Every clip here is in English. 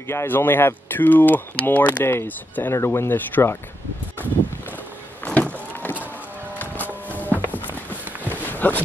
You guys only have two more days to enter to win this truck.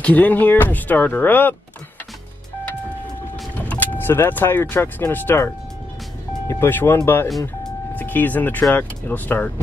Get in here and start her up. So that's how your truck's gonna start. You push one button, if the key's in the truck, it'll start.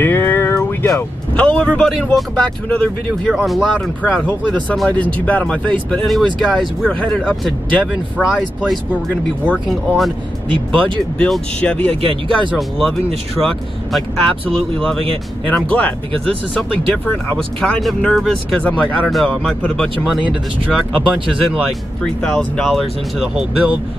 Here we go. Hello everybody and welcome back to another video here on Loud and Proud. Hopefully the sunlight isn't too bad on my face, but anyways guys, we're headed up to Devin Fry's place where we're gonna be working on the budget build Chevy. Again, you guys are loving this truck, like absolutely loving it, and I'm glad because this is something different. I was kind of nervous because I'm like, I don't know, I might put a bunch of money into this truck. A bunch is in like $3,000 into the whole build,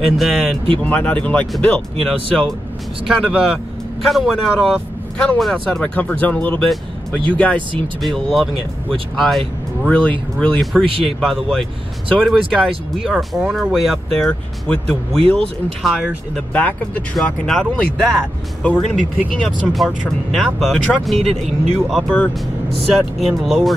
and then people might not even like the build, you know? So it's kind of a, kind of went out off kind of went outside of my comfort zone a little bit, but you guys seem to be loving it, which I really, really appreciate, by the way. So anyways, guys, we are on our way up there with the wheels and tires in the back of the truck. And not only that, but we're gonna be picking up some parts from Napa. The truck needed a new upper set and lower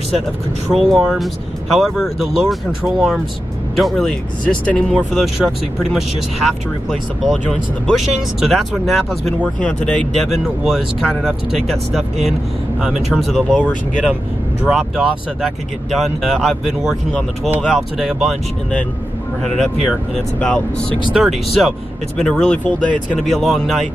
set of control arms. However, the lower control arms don't really exist anymore for those trucks. So you pretty much just have to replace the ball joints and the bushings. So that's what Napa's been working on today. Devin was kind enough to take that stuff in um, in terms of the lowers and get them dropped off so that could get done. Uh, I've been working on the 12 valve today a bunch and then we're headed up here and it's about 6.30. So it's been a really full day. It's gonna be a long night.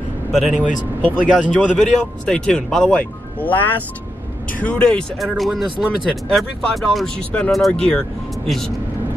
But anyways, hopefully you guys enjoy the video. Stay tuned. By the way, last two days to enter to win this limited. Every $5 you spend on our gear is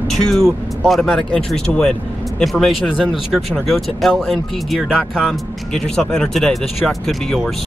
two automatic entries to win. Information is in the description or go to lnpgear.com. Get yourself entered today. This truck could be yours.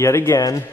Yet again.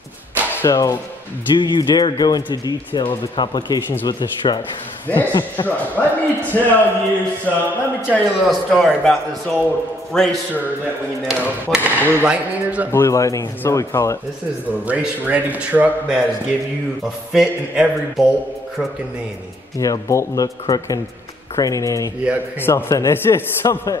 So, do you dare go into detail of the complications with this truck? This truck, let me tell you some, let me tell you a little story about this old racer that we know. What, Blue Lightning or something? Blue Lightning, that's yeah. what we call it. This is the race ready truck that is give you a fit in every bolt, crook, and nanny. Yeah, bolt, nook, crook, and cranny nanny. Yeah, cranny. Something, it's just something,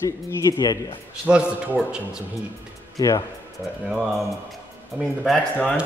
you get the idea. She loves the torch and some heat. Yeah. But no, um, I mean, the back's done.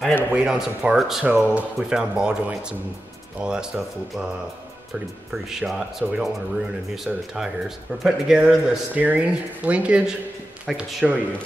I had to wait on some parts, so we found ball joints and all that stuff uh, pretty pretty shot, so we don't want to ruin a new set of tires. We're putting together the steering linkage. I can show you.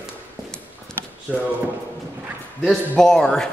So this bar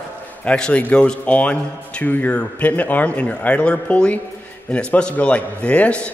actually goes on to your pitman arm and your idler pulley, and it's supposed to go like this.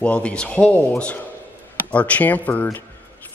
Well, these holes are chamfered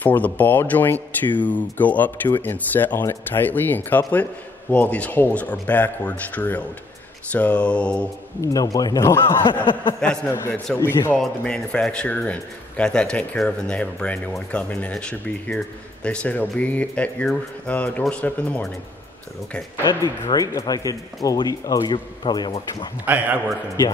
for the ball joint to go up to it and set on it tightly and couple it, well, these holes are backwards drilled. So no boy, no. that's no good. So we yeah. called the manufacturer and got that taken care of, and they have a brand new one coming, and it should be here. They said it'll be at your uh, doorstep in the morning. I said okay. That'd be great if I could. Well, what do you? Oh, you're probably at work tomorrow. I, I work in the yeah,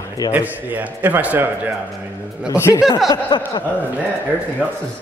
morning. Yeah, if, yeah. If I still have a job, I mean. No. Other than that, everything else is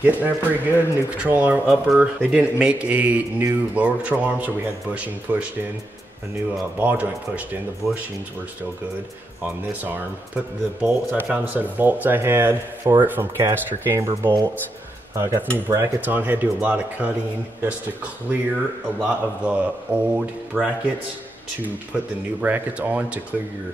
getting there pretty good. New control arm upper. They didn't make a new lower control arm, so we had bushing pushed in, a new uh, ball joint pushed in. The bushings were still good on this arm. Put the bolts, I found a set of bolts I had for it from Caster Camber bolts. Uh, got the new brackets on, had to do a lot of cutting just to clear a lot of the old brackets to put the new brackets on to clear your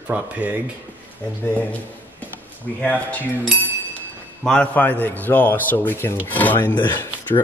front pig. And then we have to modify the exhaust so we can line the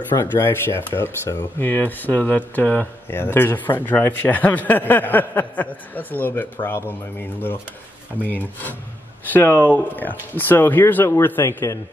front drive shaft up. So yeah, so that uh, yeah, there's a front drive shaft. yeah, that's, that's, that's, a little bit problem. I mean, little. I mean, so yeah. So here's what we're thinking.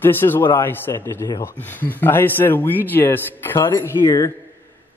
This is what I said to do. I said we just cut it here,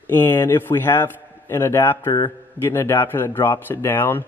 and if we have an adapter, get an adapter that drops it down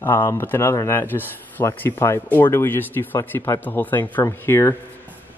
um, but then other than that, just flexi pipe. Or do we just do flexi pipe the whole thing from here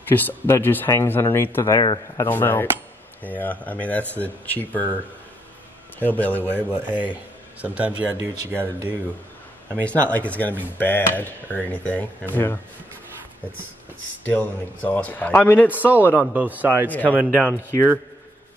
just that just hangs underneath the there. I don't know. Right. Yeah, I mean that's the cheaper hillbilly way, but hey, sometimes you gotta do what you gotta do. I mean, it's not like it's gonna be bad or anything. I mean, Yeah. it's, it's still an exhaust pipe. I mean, it's solid on both sides Yeah. coming down here.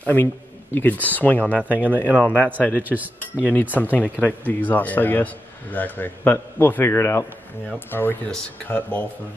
I mean, you could swing on that thing, and, and on that side, it just you need something to connect the exhaust, I guess. Exactly. But we'll figure it out. Yep. Or we could just cut both of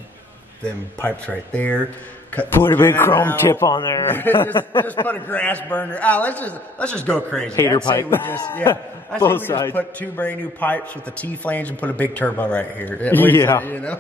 them pipes right there. Cut Put a big chrome out. tip on there. just, just put a grass burner. Ah, let's just let's just go crazy. Hater I'd say pipe. We just, yeah, I Both say we sides. just put two brand new pipes with the T flange and put a big turbo right here. What do Yeah. say, you know.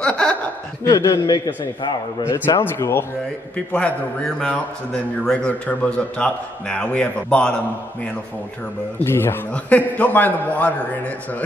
it doesn't make us any power, but it sounds cool. Right. People have the rear mounts and then your regular turbos up top. Now we have a bottom manifold turbo. So, Yeah. You know, don't mind the water in it. So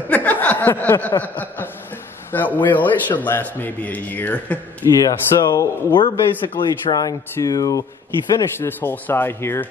that wheel, it should last maybe a year. Yeah, so we're basically trying to. He finished this whole side here.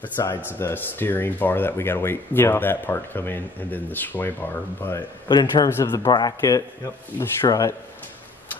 Besides the steering bar that we got to wait for Yeah. that part to come in and then the sway bar. But But in terms of the bracket, Yep. the strut,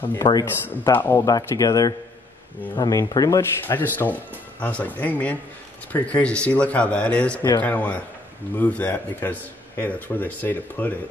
and Yeah. brakes, that all back together. I mean, pretty much. I just don't. I was like, dang man, it's pretty crazy. See, look how that is. Yeah. I kind of want to move that because hey, that's where they say to put it.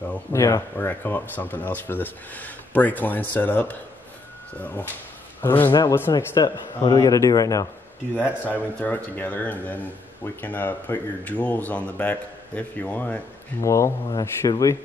So we're Yeah. gonna, we're gonna come up with something else for this brake line setup. So Other than that, what's the next step? What do we got to do right now? do that side, we can throw it together, and then we can uh, put your jewels on the back if you want. Well, uh, should we?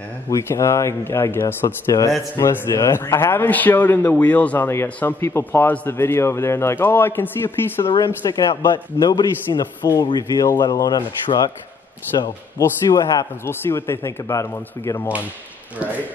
Yeah. We can. Uh, I, I guess let's do it. Let's do let's it. do it. I haven't showed him the wheels on there yet. Some people pause the video over there and they're like, "Oh, I can see a piece of the rim sticking out," but nobody's seen the full reveal, let alone on the truck. So we'll see what happens. We'll see what they think about him once we get him on. Right.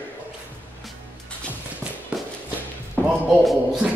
On bolt holes. For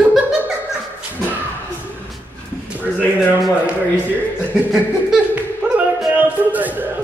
a second there, I'm like, "Are you serious?" put it back down. Put it back down.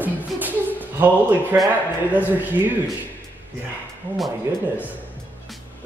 Holy crap, dude! Those are huge. yeah. Oh my goodness.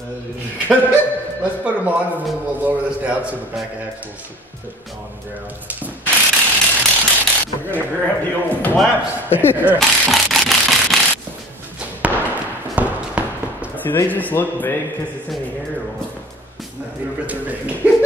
Let's put them on and then we'll lower this down so the back axles sit on the ground. We're gonna grab the old flaps there. See, they just look big because it's in the air. a lot. They're they're big.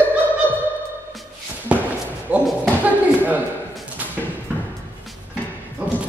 oh, man. Oh.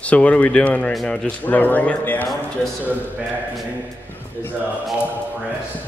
So what are we doing right now? Just We're lowering lower it? it down just so the back end is uh, all compressed.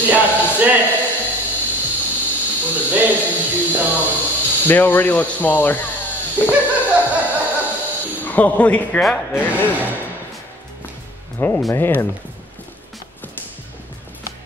See how she sits with the dancing shoes on. They already look smaller. Holy crap! There it is. Oh man.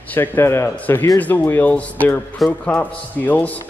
Check that out. So here's the wheels. They're ProComp steels.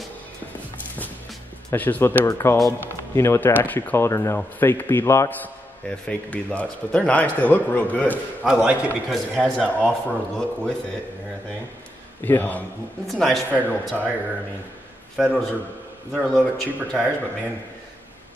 That's just what they were called. You know what they're actually called or no? Fake beadlocks. Yeah, fake beadlocks, but they're nice. They look real good. I like it because it has that off-road look with it and everything. Yeah. Um, it's a nice Federal tire. I mean, Federals are they're a little bit cheaper tires, but man,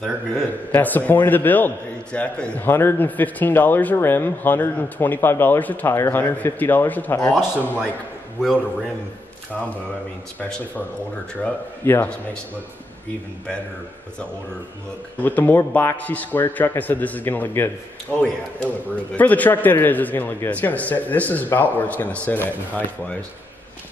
they're good. That's the point of the build. Exactly. $115 a rim, $125 a tire, $150 a tire. Awesome, like wheel to rim combo. I mean, especially for an older truck. Yeah. it just makes it look even better with the older look. With the more boxy square truck, I said this is gonna look good. Oh yeah, it'll look real good. For the truck that it is, it's gonna look good. it's gonna sit. This is about where it's gonna sit at in height wise.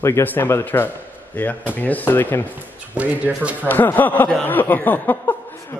Wait, go stand by the truck Yeah, I mean it's so they can. It's way different from down here.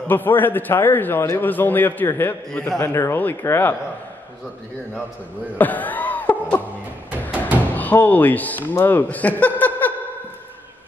Before it had the tires on, it was only up to your hip with the Yeah. fender. Holy crap! It was up to here, now it's like way up. Holy smokes!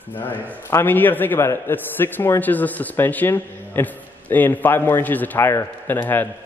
nice. I mean, you got to think about it. That's six more inches of suspension and and five more inches of tire than it had.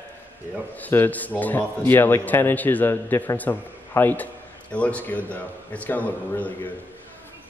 Yep. So it's Rolling off this yeah, like ten inches of difference of height. It looks good though. It's gonna look really good.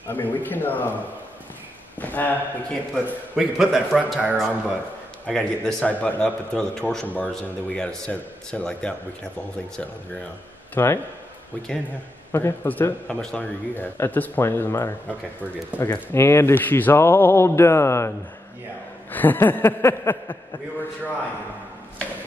I mean, we can. Um, ah, we can't put. We can put that front tire on, but I got to get this side buttoned up and throw the torsion bars in. Then we got to set set it like that. We can have the whole thing set on the ground. Tonight? We can, yeah. Okay, let's do it. How much longer do you have? At this point, it doesn't matter. Okay, we're good. Okay. And she's all done. Yeah. we were trying.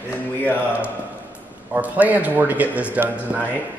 And we, uh, our plans were to get this done tonight.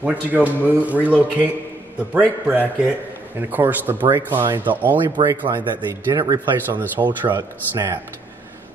Went to go move, relocate the brake bracket, And of course, the brake line, the only brake line that they didn't replace on this whole truck, snapped.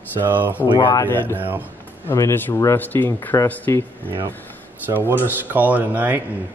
So we gotta do that now. I mean, it's rusty and crusty. Yep. So we'll just call it a night and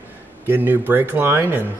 get a new brake line and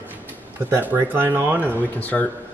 put that brake line on, and then we can start.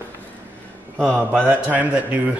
Uh, by that time, that new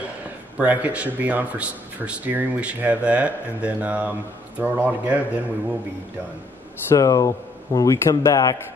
bracket should be on for for steering. We should have that, and then um, throw it all together. Then we will be done. So when we come back,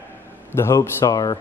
the hopes are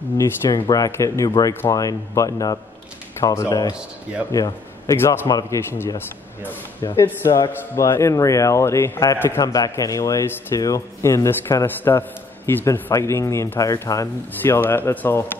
new steering bracket, new brake line, button up, call it a day. Yep. Yeah. Exhaust modifications, yes. Yep. Yeah. It sucks, but in reality, I have to come back anyways too. In this kind of stuff, he's been fighting the entire time. See all that? That's all.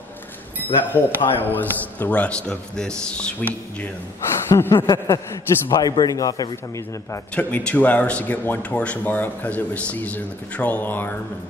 That whole pile was the rust of this sweet gem. Just vibrating off every time he's an impact. Took me two hours to get one torsion bar up because it was seized in the control arm, and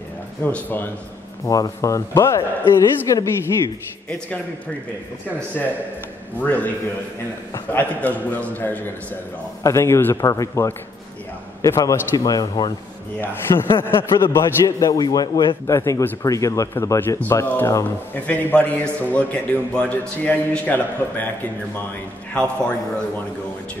yeah, it was fun. A lot of fun. But it is going to be huge. It's gonna be pretty big. It's gonna set really good, and I think those wheels and tires are gonna set it all. I think it was a perfect look. Yeah. If I must toot my own horn. Yeah. for the budget that we went with, I think it was a pretty good look for the budget. But um, if anybody is to look at doing budgets, yeah, you just gotta put back in your mind how far you really want to go into,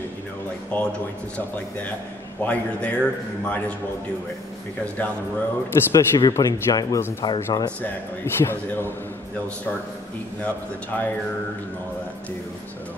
you know, like ball joints and stuff like that. While you're there, you might as well do it because down the road, especially if you're putting giant wheels and tires on it. exactly, Yeah. because it'll it'll start eating up the tires and all that too. So,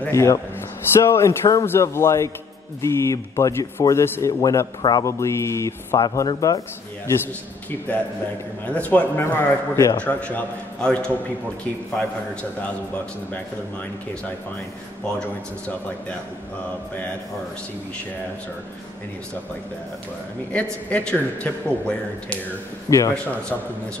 Yep. happens. So in terms of like the budget for this, it went up probably 500 bucks. Yeah, Just just, keep that in the back of your mind. That's what. Remember, I worked Yeah. at the truck shop. I always told people to keep 500 to 1,000 bucks in the back of their mind in case I find ball joints and stuff like that uh, bad, or CV shafts, or any of stuff like that. But I mean, it's it's your typical wear and tear, Yeah. especially on something this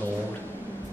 old.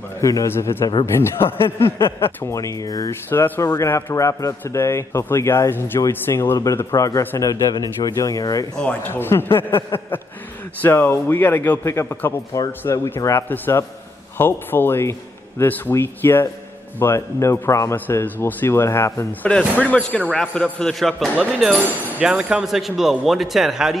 But Who knows if it's ever been done? 20 years. So that's where we're going to have to wrap it up today. Hopefully, you guys enjoyed seeing a little bit of the progress. I know Devin enjoyed doing it, right? oh, I totally. do. So we got to go pick up a couple parts so that we can wrap this up. Hopefully this week yet, but no promises. We'll see what happens. But uh, that's pretty much going to wrap it up for the truck. But let me know down in the comment section below, 1 to 10, how do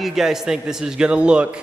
you guys think this is going to look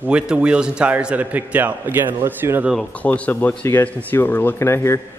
with the wheels and tires that I picked out? Again, let's do another little close-up look so you guys can see what we're looking at here.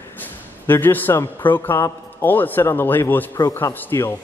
They're just some Pro Comp. All it said on the label is Pro Comp Steel.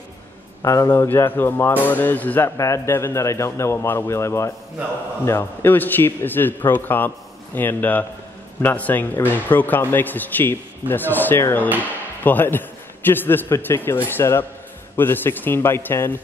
I don't know exactly what model it is. Is that bad, Devin, that I don't know what model wheel I bought? no. No, it was cheap. This is Pro Comp, and uh, I'm not saying everything Pro Comp makes is cheap necessarily, but just this particular setup with a 16 by 10,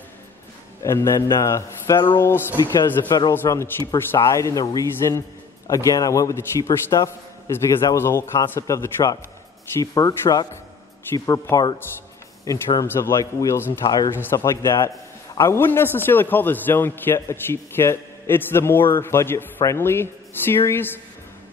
and then uh, Federals because the Federals are on the cheaper side, and the reason, again, I went with the cheaper stuff is because that was the whole concept of the truck. Cheaper truck, cheaper parts in terms of like wheels and tires and stuff like that. I wouldn't necessarily call the Zone kit a cheap kit. It's the more budget friendly series,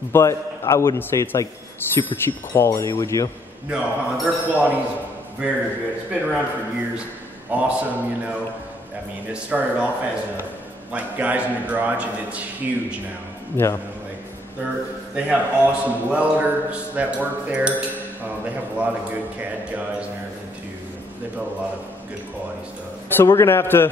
but I wouldn't say it's like super cheap quality, would you? No, uh, their quality's very good. It's been around for years. Awesome, you know. I mean, it started off as a like guys in the garage, and it's huge now. Yeah. You know, like they're they have awesome welders that work there. Um, they have a lot of good CAD guys and everything too. They build a lot of good quality stuff. So we're gonna have to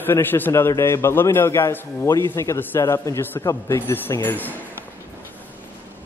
finish this another day, but let me know guys, what do you think of the setup and just look how big this thing is.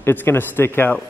It's gonna stick out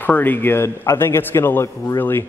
pretty good. I think it's gonna look really,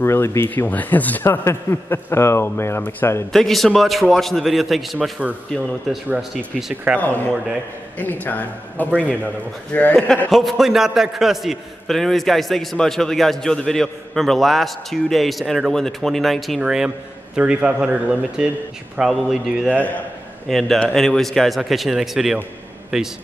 really beefy when it's done. oh man, I'm excited. Thank you so much for watching the video. Thank you so much for dealing with this rusty piece of crap Oh, one yeah. more day. Anytime. I'll bring you another one. You right? Hopefully not that crusty. But anyways, guys, thank you so much. Hopefully you guys enjoyed the video. Remember, last two days to enter to win the 2019 Ram 3500 Limited. You should probably do that. And uh, anyways, guys, I'll catch you in the next video. Peace.